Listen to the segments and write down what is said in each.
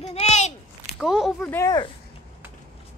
the name. Go over there.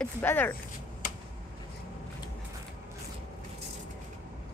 It's better.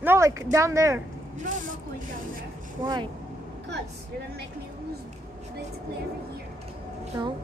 No, like down there. No, I'm not going down there. Why? Cause you're gonna make me lose basically every year. No.